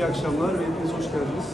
iyi akşamlar ve hepiniz hoş geldiniz.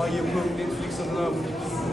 Ay Yapım Netflix adına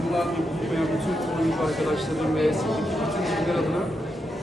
bunlar yapılmayan bütün oyuncu arkadaşlarım ve setteki bütün ekipler adına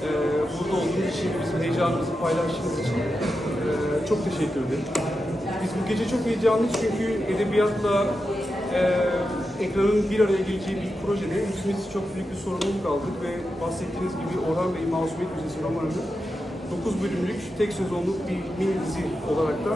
e, burada olduğunuz için, bizim heyecanımızı paylaştığınız için e, çok teşekkür ederim. Biz bu gece çok heyecanlıyız çünkü edebiyatla e, ekranın bir araya geleceği bir projede ikimiz çok büyük bir sorumluluk aldık ve bahsettiğiniz gibi Orhan Bey Masumiyet Müzesi romanını 9 bölümlük tek sezonluk bir mini dizi olarak da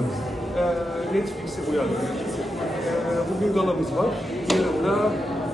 e, Netflix'e uyarladık. E, bugün galamız var. Yarın da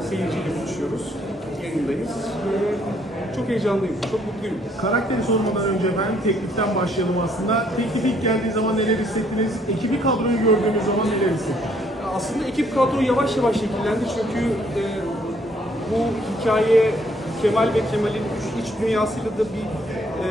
seyirciyle buluşuyoruz. Yayındayız. Ve çok heyecanlıyım, çok mutluyum. Karakteri sormadan önce ben tekliften başlayalım aslında. Teklif ilk geldiği zaman neler hissettiniz? Ekibi kadroyu gördüğünüz zaman neler hissettiniz? Aslında ekip kadro yavaş yavaş şekillendi çünkü e, bu hikaye Kemal ve Kemal'in iç dünyasıyla da bir e,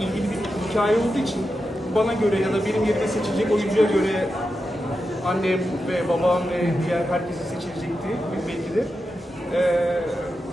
ilgili bir hikaye olduğu için bana göre ya da benim yerine seçilecek oyuncuya göre annem ve babam ve diğer herkesi seçilecekti belki de. E,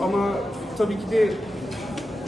ama tabii ki de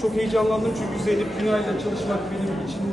çok heyecanlandım çünkü Zeynep Günay'la çalışmak benim için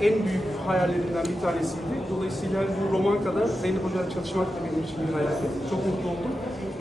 en büyük hayallerimden bir tanesiydi. Dolayısıyla bu roman kadar Zeynep Hoca'yla çalışmak da benim için bir hayaldi. Çok mutlu oldum.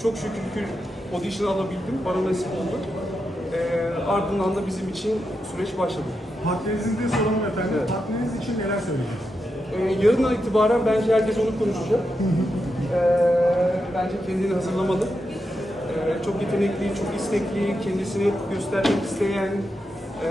Çok şükür audition alabildim. Bana nasip oldu. Ee, ardından da bizim için süreç başladı. Partnerinizi de soralım efendim. Evet. Partneriniz için neler söyleyeceksiniz? Ee, yarından itibaren bence herkes onu konuşacak. Ee, bence kendini hazırlamalı. Ee, çok yetenekli, çok istekli, kendisini göstermek isteyen ee,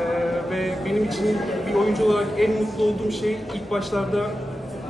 ve benim için bir oyuncu olarak en mutlu olduğum şey ilk başlarda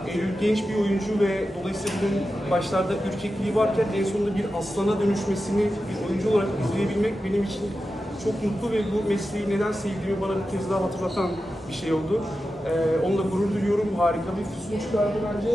Eylül genç bir oyuncu ve dolayısıyla bunun başlarda ürkekliği varken en sonunda bir aslana dönüşmesini bir oyuncu olarak izleyebilmek benim için çok mutlu ve bu mesleği neden sevdiğimi bana bir kez daha hatırlatan bir şey oldu. Ee, onunla gurur duyuyorum. Harika bir füsun çıkardı bence.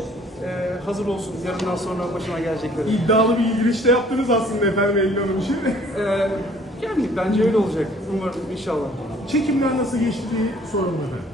Ee, hazır olsun yarından sonra başına gelecekleri. İddialı bir girişte yaptınız aslında efendim Eylül Hanım için. Ee, yani bence öyle olacak. Umarım inşallah. Çekimler nasıl geçti diye soralım efendim.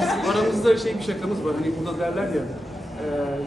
Bizim aramızda şey bir şakamız var. Hani burada derler ya. e,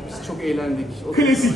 biz çok eğlendik. O- Klasik.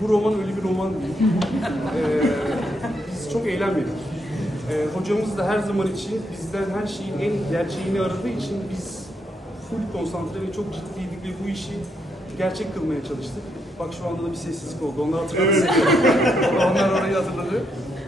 Bu roman öyle bir roman değil. Ee, biz çok eğlenmedik. Ee, hocamız da her zaman için bizden her şeyin en gerçeğini aradığı için biz full konsantre ve çok ciddiydik ve bu işi gerçek kılmaya çalıştık. Bak şu anda da bir sessizlik oldu. Onlar hatırladı. Onlar orayı hatırladı.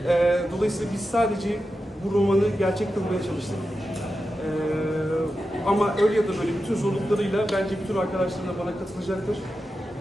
Ee, dolayısıyla biz sadece bu romanı gerçek kılmaya çalıştık. Ee, ama öyle ya da böyle bütün zorluklarıyla bence bütün arkadaşlarım da bana katılacaktır.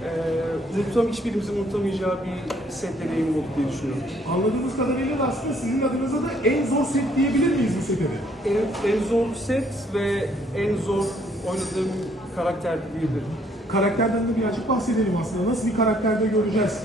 Ee, unutam, hiçbirimizin unutamayacağı bir set deneyimi oldu diye düşünüyorum. Anladığımız kadarıyla da aslında sizin adınıza da en zor set diyebilir miyiz bu sete de? En, en zor set ve en zor oynadığım karakter diyebilirim. Karakterden de birazcık bahsedelim aslında. Nasıl bir karakterde göreceğiz?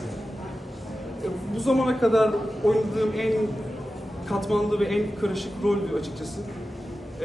Ee, Bu zamana kadar oynadığım en katmanlı ve en karışık roldü açıkçası. Ee,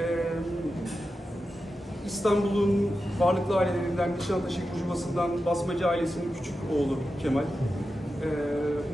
İstanbul'un varlıklı ailelerinden, Nişantaşı Burjuvası'ndan Basmacı ailesinin küçük oğlu Kemal. Ee,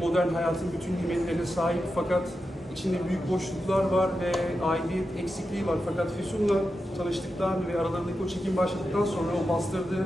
modern hayatın bütün nimetlerine sahip fakat içinde büyük boşluklar var ve aidiyet eksikliği var. Fakat Füsun'la tanıştıktan ve aralarındaki o çekim başladıktan sonra o bastırdığı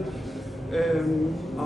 e,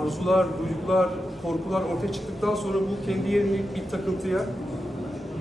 arzular, duygular, korkular ortaya çıktıktan sonra bu kendi yerini bir takıntıya,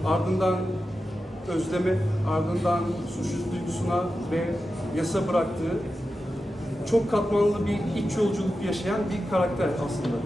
ardından özleme, ardından suçluluk duygusuna ve yasa bıraktığı çok katmanlı bir iç yolculuk yaşayan bir karakter aslında.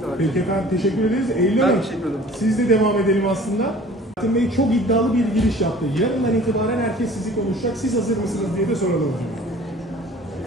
Karakter. Peki efendim teşekkür ederiz. Eylül Ben Hanım, teşekkür ederim. Siz de devam edelim aslında. Metin Bey çok iddialı bir giriş yaptı. Yarından itibaren herkes sizi konuşacak. Siz hazır mısınız diye de soralım.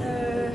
Ee,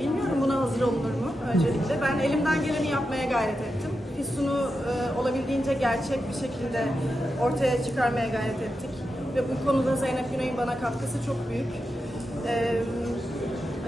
bilmiyorum buna hazır olunur mu öncelikle. Ben elimden geleni yapmaya gayret ettim. Füsun'u e, olabildiğince gerçek bir şekilde ortaya çıkarmaya gayret ettik. Ve bu konuda Zeynep Güney'in bana katkısı çok büyük. Ee,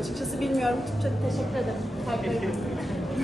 açıkçası bilmiyorum. Çok teşekkür ederim. Takip ederim.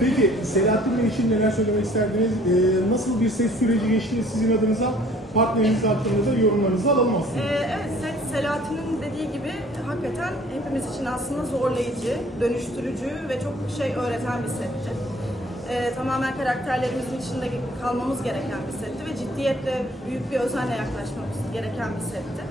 Peki Selahattin Bey için neler söylemek isterdiniz? Ee, nasıl bir ses süreci geçti sizin adınıza? Partneriniz hakkında yorumlarınızı alalım aslında. Ee, evet, set Selahattin'in dediği gibi hakikaten hepimiz için aslında zorlayıcı, dönüştürücü ve çok şey öğreten bir setti. Ee, tamamen karakterlerimizin içinde kalmamız gereken bir setti ve ciddiyetle, büyük bir özenle yaklaşmamız gereken bir setti.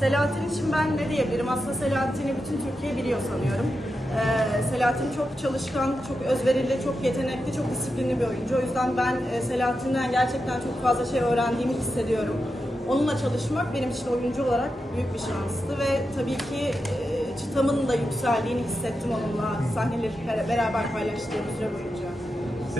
Selahattin için ben ne diyebilirim? Aslında Selahattin'i bütün Türkiye biliyor sanıyorum. Ee, Selahattin çok çalışkan, çok özverili, çok yetenekli, çok disiplinli bir oyuncu. O yüzden ben e, Selahattin'den gerçekten çok fazla şey öğrendiğimi hissediyorum. onunla çalışmak benim için oyuncu olarak büyük bir şanstı ve tabii ki e, çıtamın da yükseldiğini hissettim onunla sahneleri bera- beraber paylaştığım süre boyunca.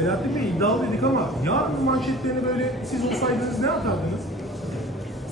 Selahattin Bey iddialı dedik ama yarın manşetlerini böyle siz olsaydınız ne atardınız?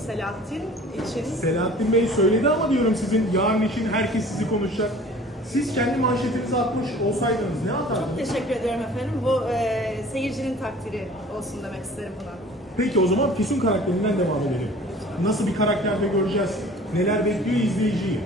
Selahattin için Selahattin Bey söyledi ama diyorum sizin yarın için herkes sizi konuşacak. Siz kendi manşetinizi atmış olsaydınız ne atardınız? teşekkür ediyorum efendim. Bu e, seyircinin takdiri olsun demek isterim buna. Peki o zaman Füsun karakterinden devam edelim. Nasıl bir karakterde göreceğiz? Neler bekliyor izleyiciyi?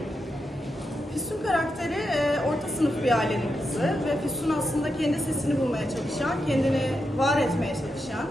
Füsun karakteri e, orta sınıf bir ailenin kızı ve Füsun aslında kendi sesini bulmaya çalışan, kendini var etmeye çalışan,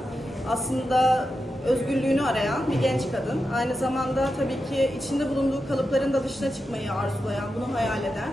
aslında özgürlüğünü arayan bir genç kadın. Aynı zamanda tabii ki içinde bulunduğu kalıpların da dışına çıkmayı arzulayan, bunu hayal eden,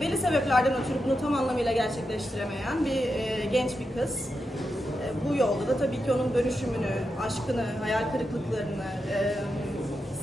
belli sebeplerden ötürü bunu tam anlamıyla gerçekleştiremeyen bir e, genç bir kız. E, bu yolda da tabii ki onun dönüşümünü, aşkını, hayal kırıklıklarını, e,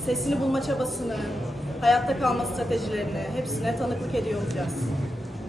sesini bulma çabasını, hayatta kalma stratejilerini hepsine tanıklık ediyor olacağız.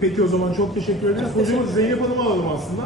Peki o zaman çok teşekkür ederiz. Hocamız Zeynep Hanım'ı alalım aslında.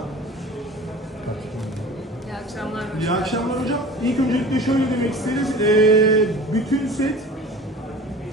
İyi akşamlar. hoş İyi akşamlar hocam. İlk öncelikle şöyle demek isteriz. Ee, bütün set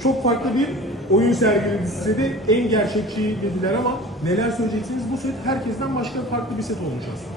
çok farklı bir oyun sergiledi size de en gerçekçi dediler ama neler söyleyeceksiniz? Bu set herkesten başka farklı bir set olmuş aslında.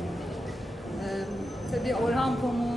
Ee, tabii Orhan Pamuk'un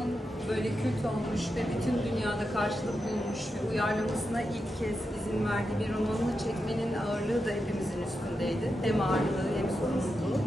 böyle kült olmuş ve bütün dünyada karşılık bulmuş ve uyarlamasına ilk kez izin verdiği bir romanını çekmenin ağırlığı da hepimizin üstündeydi. Hem ağırlığı hem sorumluluğu.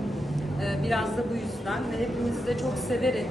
Ee, biraz da bu yüzden ve hepimiz de çok severek,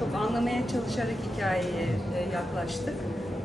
çok anlamaya çalışarak hikayeye e, yaklaştık.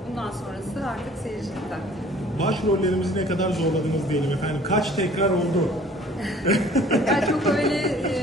Bundan sonrası artık seyircinin takdiri. Başrollerimizi ne kadar zorladınız diyelim efendim. Kaç tekrar oldu? Yani çok öyle e,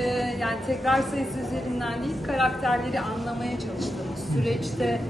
yani tekrar sayısı üzerinden değil karakterleri anlamaya çalıştığımız süreçte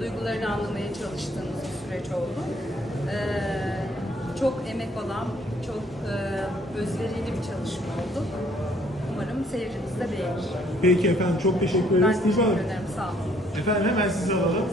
duygularını anlamaya çalıştığımız bir süreç oldu. E, çok emek olan, çok e, özverili bir çalışma oldu. Umarım seyircimiz de beğenir. Peki efendim çok teşekkür Ben ederiz. Tuğba teşekkür ederim. Sağ olun. Efendim hemen sizi alalım.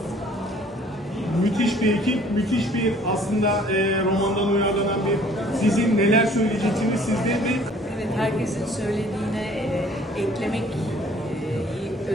Müthiş bir ekip, müthiş bir aslında e, romandan uyarlanan bir sizin neler söyleyeceksiniz sizde ve Evet, herkesin söylediğine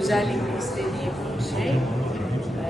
özellikle istediğim şey e,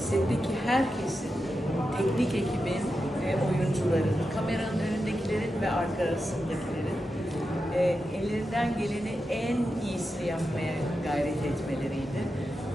setteki herkesin, teknik ekibin ve oyuncuların, kameranın önündekilerin ve arkasındakilerin e, ellerinden geleni en iyisini yapmaya gayret etmeleriydi.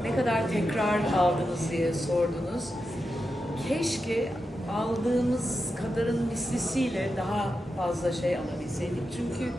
Ne kadar tekrar aldınız diye sordunuz. Keşke aldığımız kadarın mislisiyle daha fazla şey alabilseydik. Çünkü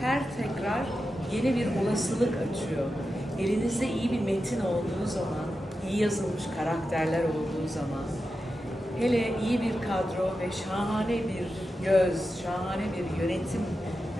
her tekrar yeni bir olasılık açıyor. Elinizde iyi bir metin olduğu zaman, iyi yazılmış karakterler olduğu zaman, hele iyi bir kadro ve şahane bir göz, şahane bir yönetim,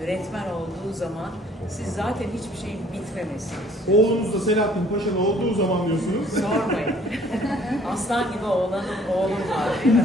yönetmen olduğu zaman siz zaten hiçbir şeyin bitmemesiniz. oğlunuz da Selahattin Paşa'da olduğu zaman diyorsunuz. Sormayın. Aslan gibi oğlanın oğlum var. değil mi?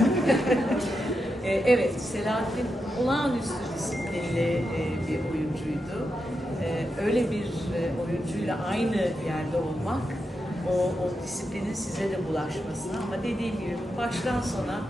E, evet, Selahattin olağanüstü disiplinli e, bir oyuncuydu. E, öyle bir e, oyuncuyla aynı yerde olmak, o, o disiplinin size de bulaşmasına ama dediğim gibi baştan sona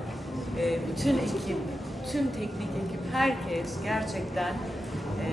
e, bütün ekip, tüm teknik ekip, herkes gerçekten e,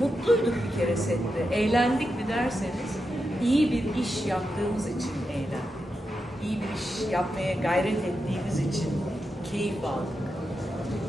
mutluyduk bir kere sette. Eğlendik mi derseniz iyi bir iş yaptığımız için eğlendik. İyi bir iş yapmaya gayret ettiğimiz için keyif aldık.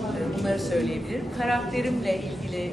E, Bunları söyleyebilirim. Karakterimle ilgili e,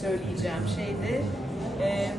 söyleyeceğim şey de e,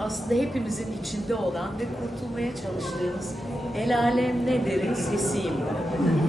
aslında hepimizin içinde olan ve kurtulmaya çalıştığımız el alem ne derin sesiyim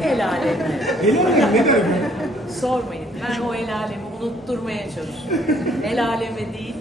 ben. El alem ne? Helal olsun ne? Sormayın. Ben o el alemi unutturmaya çalışıyorum. El aleme değil,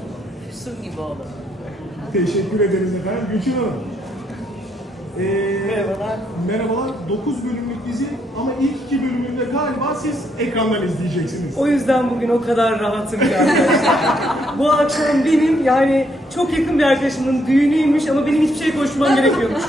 Füsun gibi olun. Teşekkür ederiz efendim. Gülçin Hanım. Ee, Merhabalar. Merhabalar. 9 bölümlük dizi ama ilk iki bölümünde galiba siz ekrandan izleyeceksiniz. O yüzden bugün o kadar rahatım ki arkadaşlar. Bu akşam benim yani çok yakın bir arkadaşımın düğünüymüş ama benim hiçbir şey koşmam gerekiyormuş.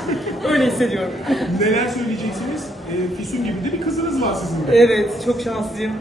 Öyle hissediyorum. Neler söyleyeceksiniz? Ee, Füsun gibi de bir kızınız var sizin de. Evet, çok şanslıyım.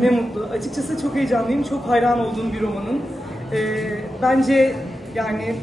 Ne mutlu. Açıkçası çok heyecanlıyım. Çok hayran olduğum bir romanın. Ee, bence yani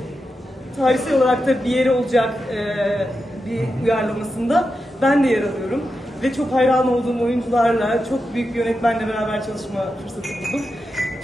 tarihsel olarak da bir yeri olacak ee, bir uyarlamasında ben de yer alıyorum. Ve çok hayran olduğum oyuncularla, çok büyük bir yönetmenle beraber çalışma fırsatı buldum.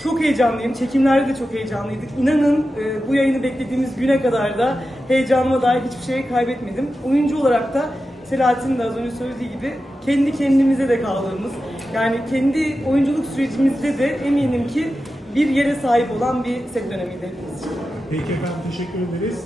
Çok heyecanlıyım. Çekimlerde de çok heyecanlıydık. İnanın e, bu yayını beklediğimiz güne kadar da heyecanıma dair hiçbir şey kaybetmedim. Oyuncu olarak da Selahattin de az önce söylediği gibi kendi kendimize de kaldığımız yani kendi oyunculuk sürecimizde de eminim ki bir yere sahip olan bir set dönemiydi hepimiz için. Peki efendim teşekkür ederiz.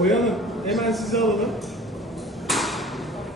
Oya Hanım hemen sizi alalım.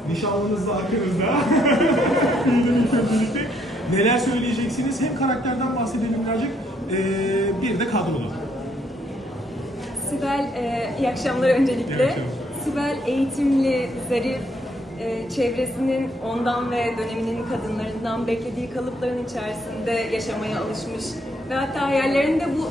Nişanlınız da öncelikle. Neler söyleyeceksiniz? Hem karakterden bahsedelim birazcık. Ee, bir de kadroda. Sibel, e, iyi akşamlar öncelikle. İyi akşamlar. Sibel eğitimli, zarif, e, çevresinin ondan ve döneminin kadınlarından beklediği kalıpların içerisinde yaşamaya alışmış ve hatta hayallerini de bu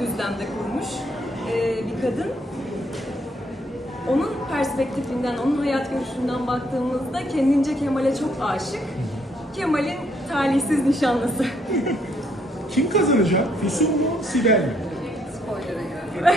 düzlemde kurmuş e, bir kadın. Onun perspektifinden, onun hayat görüşünden baktığımızda kendince Kemal'e çok aşık. Kemal'in talihsiz nişanlısı. Kim kazanacak? Füsun mu? Sibel mi?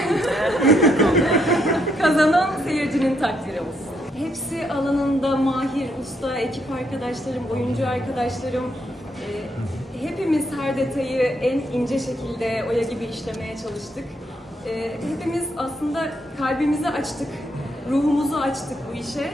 Kazanan seyircinin takdiri olsun. Hepsi alanında mahir, usta, ekip arkadaşlarım, oyuncu arkadaşlarım. e, hepimiz her detayı en ince şekilde oya gibi işlemeye çalıştık. E, hepimiz aslında kalbimizi açtık, ruhumuzu açtık bu işe.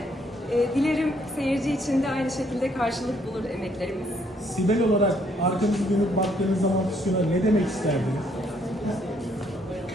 E, dilerim seyirci için de aynı şekilde karşılık bulur emeklerimiz. Sibel olarak arkanızı dönüp baktığınız zaman Füsun'a ne demek isterdiniz?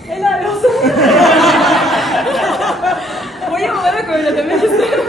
Helal olsun. Oya olarak öyle demek isterim.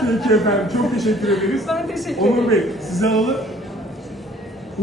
Peki efendim çok teşekkür ederiz. Ben teşekkür Onur ederim. Bey sizi alalım.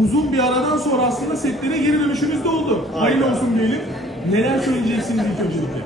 Uzun bir aradan sonra aslında setlere geri dönüşünüz de oldu. Hayırlı olsun diyelim. Neler söyleyeceksiniz ilk öncelikle?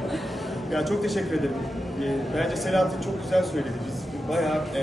Ya çok teşekkür ederim. Ee, bence Selahattin çok güzel söyledi. Biz bayağı e,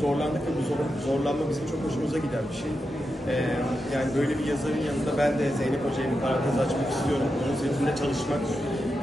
zorlandık ve bu zor- zorlanma bizim çok hoşumuza giden bir şey. Ee, yani böyle bir yazarın yanında ben de Zeynep Hoca'ya bir parantez açmak istiyorum. Onun setinde çalışmak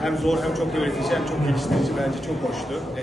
hem zor hem çok öğretici hem çok geliştirici bence çok hoştu. Ee,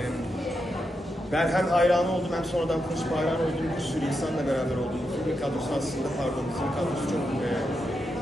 ben hem hayranı oldum hem sonradan konuşup hayran olduğum bir sürü insanla beraber oldum. Filmin kadrosu aslında pardon bizim kadrosu çok e,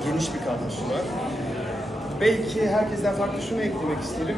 geniş bir kadrosu var. Belki herkesten farklı şunu eklemek isterim.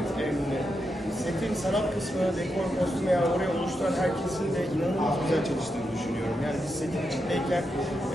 Setin sanat kısmı, dekor, kostüm veya oraya oluşturan herkesin de inanılmaz güzel çalıştığını düşünüyorum. Yani biz setin içindeyken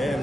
em,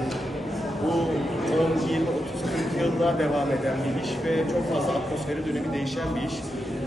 bu 10, 20, 30, 40 yılda devam eden bir iş ve çok fazla atmosferi dönemi değişen bir iş.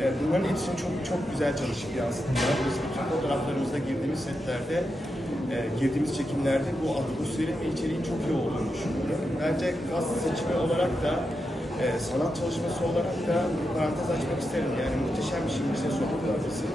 E, Bunların hepsini çok çok güzel çalışıp yansıttılar. Biz bütün fotoğraflarımızda girdiğimiz setlerde, e, girdiğimiz çekimlerde bu atmosferin ve içeriğin çok iyi olduğunu düşünüyorum. Bence kast seçimi olarak da e, sanat çalışması olarak da parantez açmak isterim. Yani muhteşem bir şey bize soktular bizi.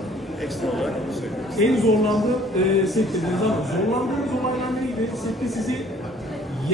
Ekstra olarak bunu söylüyorum. En zorlandığı e, set dediniz ama zorlandığınız olaylar neydi? Sette sizi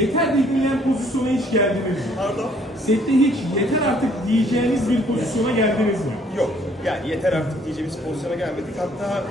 yeter bilmeyen pozisyona hiç geldiniz mi? Pardon? Sette hiç yeter artık diyeceğiniz bir pozisyona geldiniz mi? Yok. Yani yeter artık diyeceğimiz pozisyona gelmedik. Hatta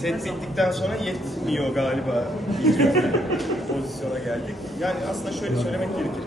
set bittikten sonra yetmiyor galiba diyeceğimiz bir pozisyona geldik. Yani aslında şöyle söylemek gerekir.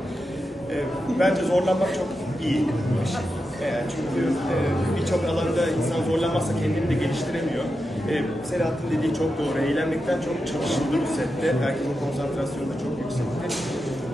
Ee, bence zorlanmak çok iyi bir şey. Ee, çünkü e, birçok alanda insan zorlanmazsa kendini de geliştiremiyor. Ee, Selahattin dediği çok doğru. Eğlenmekten çok çalışıldı bu sette. Herkesin konsantrasyonu da çok yüksekti.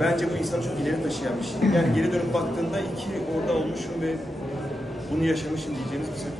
Bence bu insanı çok ileri taşıyan bir şey. Yani geri dönüp baktığında iki orada olmuşum ve bunu yaşamışım diyeceğimiz bir set.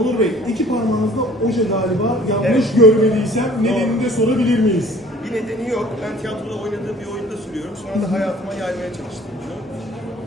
Onur Bey, iki parmağınızda oje galiba. Yanlış görmediysem nedenini de sorabilir miyiz? Bir nedeni yok. Ben tiyatroda oynadığım bir oyunda sürüyorum. Sonra da hayatıma yaymaya çalıştım bunu.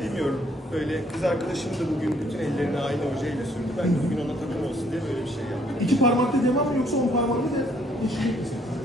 Bilmiyorum. Böyle kız arkadaşım da bugün bütün ellerini aynı ojeyle sürdü. Ben de bugün ona takım olsun diye böyle bir şey yaptım. İki parmakta devam mı yoksa on parmakta da?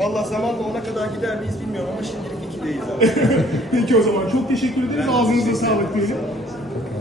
Vallahi zamanla ona kadar gider miyiz bilmiyorum ama şimdilik ikideyiz abi. Peki o zaman çok teşekkür ederiz. Ağzınıza sağlık diyelim.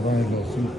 Hayırlı olsun.